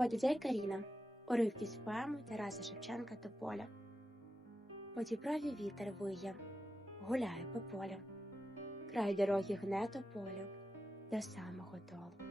Подідей Каріна. Уривки з поеми Тараса Шевченка Тополя. По діброві вітер виє, гуляє по полю. Край дороги гне тополю до самого долу.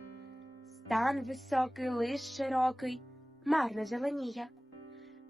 Стан високий, лиш широкий, марно зеленіє.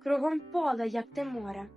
Кругом поле, як те море,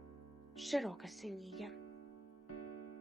широко синіє.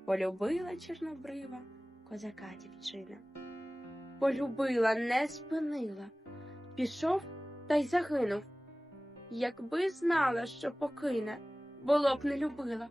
Полюбила чорнобрива козака дівчина. Полюбила, не спинила, пішов та й загинув. Якби знала, що покине, було б не любила.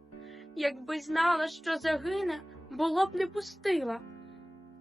Якби знала, що загине, було б не пустила.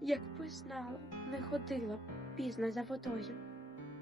Якби знала, не ходила б пізно за водою,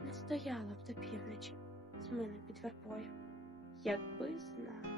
не стояла б до півночі з мене під вербою. Якби знала.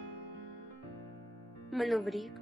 Минув рік,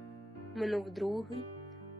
минув другий,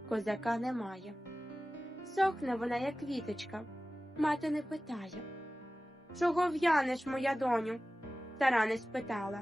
козака немає. Сохне вона, як квіточка, мати не питає. Чого в'янеш, моя доню? Тара не спитала.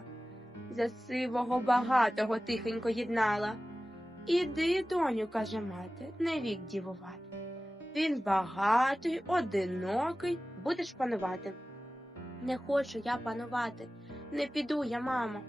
За сивого багатого тихенько єднала. Іди, доню, каже мати, не вік дівувати. Він багатий, одинокий, будеш панувати. Не хочу я панувати, не піду я, мамо.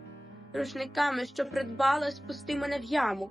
Рушниками, що придбала, спусти мене в яму.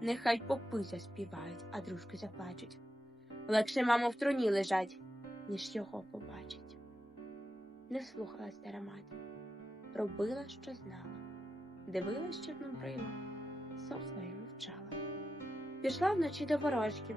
Нехай попи заспівають, а дружки заплачуть. Легше, мамо, в труні лежать, ніж його побачить. Не слухала стара мати, робила, що знала, дивилась чорнобрива, сохла й мовчала. Пішла вночі до ворожків,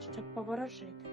щоб поворожити,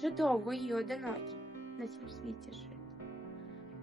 чи довго їй одинокі на цім світі жити.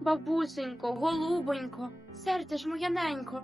Бабусенько, голубонько, серце ж моя ненько,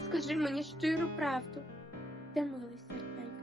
скажи мені щиру правду, де милий серденько,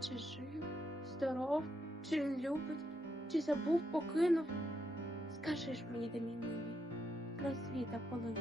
чи жив, здоров, чи він любить, чи забув, покинув? Скажи ж мені, де мій милий, край світа полинув.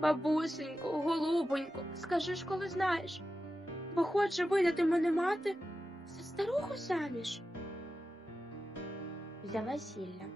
Бабусенько, голубонько, скажи ж, коли знаєш, бо хоче видати мене мати за старуху заміж. Взяла сілля,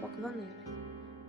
поклонилась.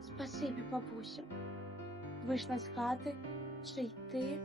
Спасибі, бабусю. Вийшла з хати, чи йти,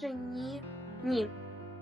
чи ні. Ні,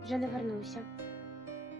вже не вернуся.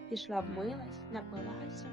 Пішла вмилась, напилася,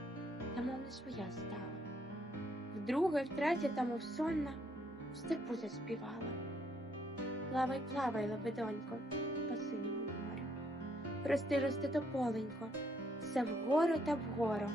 та мов не своя стала. Вдруге, втретє, та мов сонна, в степу заспівала. Плавай, плавай, лебедонько, по синьому морю. Рости, рости тополенько, все вгору та вгору.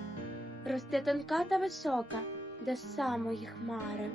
Рости тонка та висока, до самої хмари.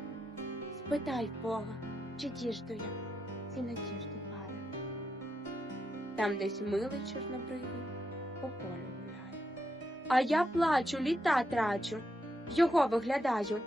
Спитай Бога, чи діжду я ці надіжди пари. Там десь милий чорнобривий по полю гуляє. А я плачу, літа трачу, його виглядаю.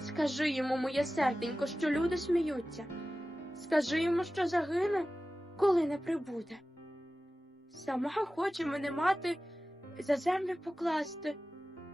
Скажи йому, моє серденько, що люди сміються. Скажи йому, що загину, коли не прибуде. Сама хоче мене мати за землю покласти,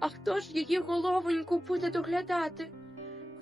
а хто ж її головоньку буде доглядати?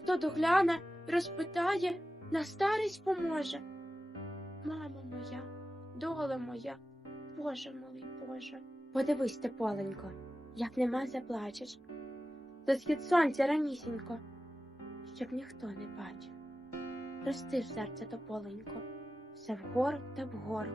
Хто догляне, розпитає, на старість поможе. Мамо моя, доле моя, Боже милий Боже. Подивись, Теполенько, як нема заплачеш. До схід сонця ранісінько, щоб ніхто не бачив. Рости ж серце тополенько, все вгору та вгору.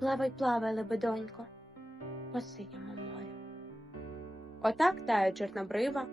Плавай, плавай, лебедонько, по синьому морю. Отак тая чорнобрива,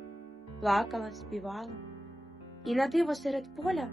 плакала, співала, і на диво серед поля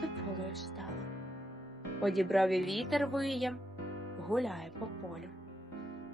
тополею стала. По діброві вітер виє, гуляє по полю.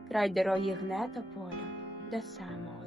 Край дороги гне тополю до самого.